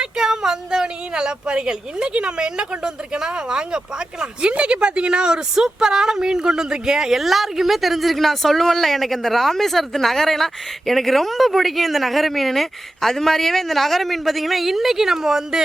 வணக்கம் வந்தவனி நலப்பறைகள். இன்னைக்கு நம்ம என்ன கொண்டு வந்திருக்கேன்னா வாங்க பார்க்கலாம். இன்னைக்கு பார்த்தீங்கன்னா ஒரு சூப்பரான மீன் கொண்டு வந்திருக்கேன். எல்லாருக்குமே தெரிஞ்சிருக்கு. நான் சொல்லுவேன்ல எனக்கு இந்த ராமேஸ்வரத்து நகரெல்லாம் எனக்கு ரொம்ப பிடிக்கும் இந்த நகர மீன் அது மாதிரியவே இந்த நகர மீன் பார்த்தீங்கன்னா இன்னைக்கு நம்ம வந்து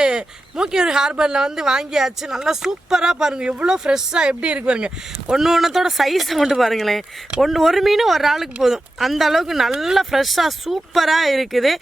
மூக்கியூர் ஹார்பரில் வந்து வாங்கியாச்சு. நல்லா சூப்பராக பாருங்கள் எவ்வளோ ஃப்ரெஷ்ஷாக எப்படி இருக்கு பாருங்க. ஒன்று ஒன்றத்தோட சைஸை மட்டும் பாருங்களேன். ஒன்று ஒரு மீன் ஒரு ஆளுக்கு போதும். அந்த அளவுக்கு நல்லா ஃப்ரெஷ்ஷாக சூப்பராக இருக்குது.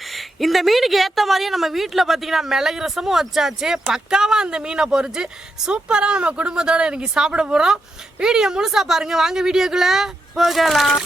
இந்த மீனுக்கு ஏற்ற மாதிரியே நம்ம வீட்டில் பார்த்தீங்கன்னா மிளகு ரசமும் வச்சாச்சு. பக்காவாக அந்த மீனை பொறிச்சு சூப்பராக நம்ம குடும்பத்தோடு இன்றைக்கி சாப்பிட போகிறோம் வீடியோ முழுசாக பாருங்கள் வாங்க வீடியோக்குள்ளே போகலாம்.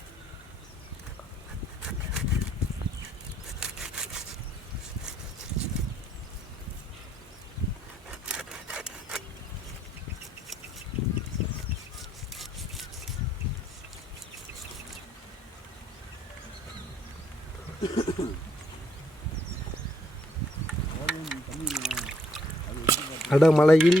அடமலையில்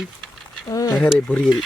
நகரை பொரியல்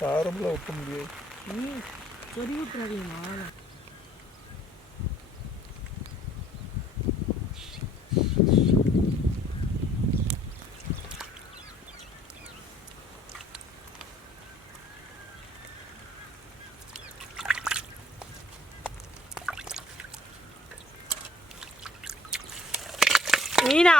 சாரம்ல ஒட்ட முடியாது.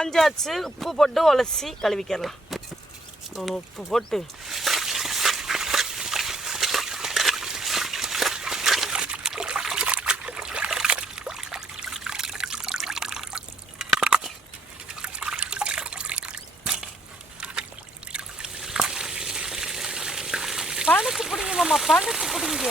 காஞ்சாச்சு உப்பு போட்டு உலசி கழுவிக்கிறலாம். ஒன்று உப்பு போட்டு. பழுத்து பிடிங்க மாமா பழுத்து பிடிங்க.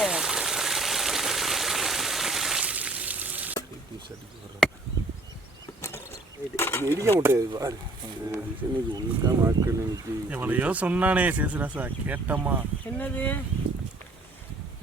எவ்வளையோ சொன்னானே சேசுராசா கேட்டம்மா. என்னது?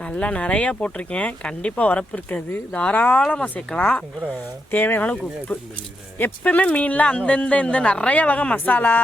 நல்லா நிறையா போட்டிருக்கேன். கண்டிப்பாக உரப்பு இருக்காது. தாராளமாக சேர்க்கலாம். தேவையான உப்பு எப்பவுமே மீனில் அந்தந்த இந்த நிறைய வகை மசாலா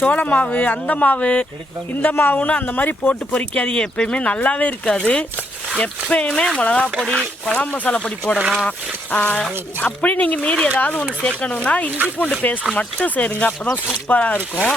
சோள மாவு அந்த மாவு இந்த மாவுன்னு அந்த மாதிரி போட்டு பொரிக்காதீங்க எப்பயுமே நல்லாவே இருக்காது. எப்பயுமே மிளகா பொடி குழம்பு மசாலா பொடி போடலாம். அப்படி நீங்கள் மீறி ஏதாவது ஒன்று சேர்க்கணுன்னா இஞ்சி பூண்டு பேஸ்ட் மட்டும் சேருங்க. அப்போ தான் சூப்பராக இருக்கும்.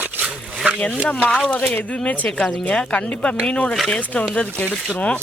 எந்த மாவு வகை எதுவுமே சேர்க்காதீங்க. கண்டிப்பாக மீனோட டேஸ்ட்டை வந்து அதுக்கு எடுத்துரும்.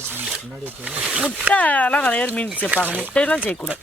முட்டைலாம் நிறைய பேர் மீன் சேர்ப்பாங்க. முட்டையெல்லாம் செய்யக்கூடாது.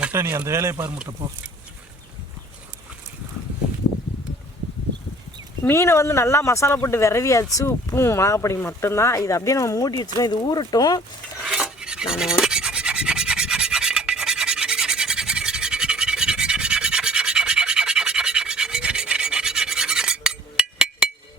முட்டை நீ அந்த வேலையை பாரு முட்டை போ. மீனை வந்து நல்லா மசாலா போட்டு விரவியாச்சு உப்பும் மிளகாப்பொடி மட்டும்தான். இது அப்படியே நம்ம மூடி வச்சுக்கலாம் இது ஊறட்டும். நம்ம வந்து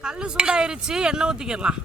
கல் சூடாயிருச்சு எண்ணெய் ஊற்றிக்கிடலாம்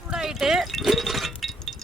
சூடாயிட்டு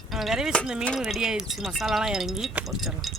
நம்ம விரைவி இந்த மீன் ரெடி ஆயிடுச்சு மசாலாலாம் இறங்கி பொரிச்சிடலாம்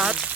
என்ன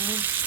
Mm-hmm.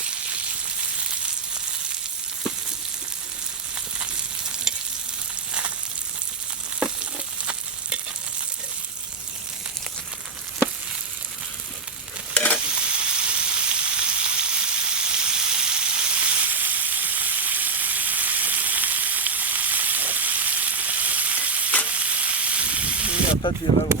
சாப்பிட்டாச்சு எல்லாரும்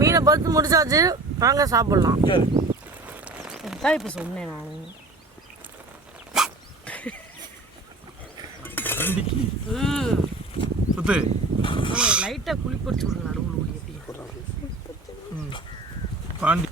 மீனை பொறுத்து முடிச்சாச்சு. வாங்க சாப்பிடலாம். அதான் இப்போ சொன்னேன் நான். சுத்து. லைட்டாக குளி பொறிச்சு விடுங்க நடுவில் எப்படி பாண்டி.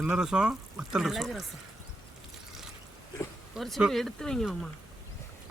என்ன ரசம்? வத்தல் ரசம். ஒரு சின்ன எடுத்து வைங்க மாமா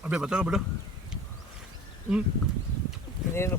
அப்படியே பத்தாங்க போடு. ம்.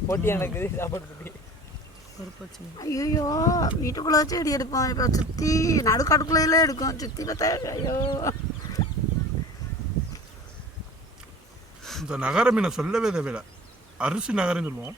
போட்டி எனக்கு சாப்பாடு போட்டி. ஐயோ வீட்டுக்குள்ள வச்சு அடி எடுப்போம். இப்போ சுற்றி நடுக்காட்டுக்குள்ளே எடுக்கும். சுற்றி பார்த்தா ஐயோ இந்த நகர மீனை சொல்லவே தேவையில்லை. அரிசி நகரம்னு சொல்லுவோம்.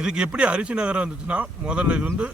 இதுக்கு எப்படி அரிசி நகரம் வந்துச்சுன்னா முதல்ல இது வந்து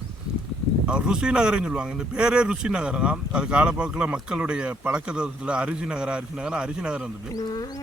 ருசி நகரம்னு சொல்லுவாங்க. இந்த பேரே ருசி நகரம் தான். அது காலப்போக்கில் மக்களுடைய பழக்க தோட்டத்தில் அரிசி நகரம் அரிசி நகரம் அரிசி நகரம் வந்துட்டு.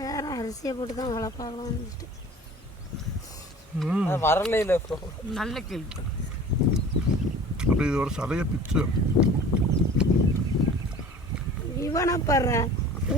வேற அரிசியை போட்டு தான் வளர்ப்பாங்களான்னு நினச்சிட்டு. ம், வரல இல்லை ப்ரோ நல்ல கேள்வி. அப்படி இது ஒரு சதைய பிச்சு. இவனை பாடுற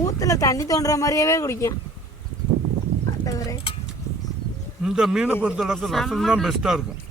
ஊத்துல தண்ணி தோன்ற மாதிரியாவே குடிக்கும். ஆண்டவரே இந்த மீனை பொறுத்த அளவுக்கு ரசம் தான் பெஸ்ட்டாக இருக்கும்.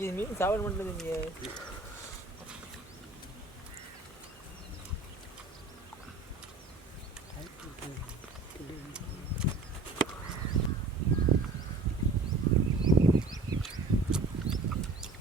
நீங்கள் மீன் சாப்பாடு பண்ணுறது நீங்கள்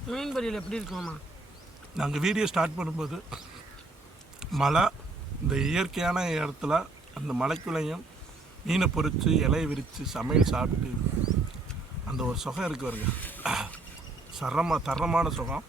மீன் பொரியல் எப்படி இருக்குமாம்மா நாங்கள் வீடியோ ஸ்டார்ட் பண்ணும்போது மலை இந்த இயற்கையான இடத்துல அந்த மலைக்குள்ளையும் மீனை பொறித்து இலையை விரித்து சமையல் சாப்பிட்டு அந்த ஒரு சுகம் இருக்கு வருங்க சரமா தரமான சுகம்.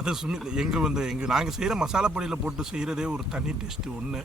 அது சுமி எங்கள் வந்து எங்கள் நாங்கள் செய்கிற மசாலா பொடியில் போட்டு செய்கிறதே ஒரு தனி டேஸ்ட்டு ஒன்று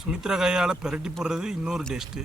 சுமித்ரா கையால் பெரட்டி போடுறது இன்னொரு டேஸ்ட்டு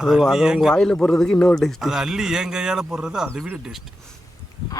அது அது உங்க வாயில போடுறதுக்கு இன்னொரு டேஸ்ட் அது அள்ளி என் கையால் போடுறது அதை விட டேஸ்ட்டு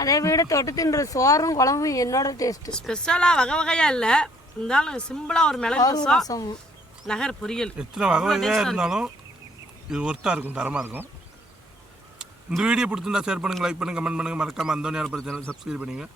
அதை விட தொட்டு தின்ற சோறும் குழம்பும் என்னோட டேஸ்ட் ஸ்பெஷலாக வகை வகையாக இல்லை. இருந்தாலும் சிம்பிளாக ஒரு மிளகு ரசம் நகர் பொரியல். எத்தனை வகை வகையாக இருந்தாலும் இது ஒர்த்தாக இருக்கும் தரமாக இருக்கும். இந்த வீடியோ பிடிச்சிருந்தா ஷேர் பண்ணுங்க லைக் பண்ணுங்க கமெண்ட் பண்ணுங்க. மறக்காம அந்த பிரச்சனை சப்ஸ்கிரைப் பண்ணுங்க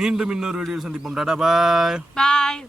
மீண்டும் இன்னொரு வீடியோ சந்திப்போம். டாடா பாய் பாய்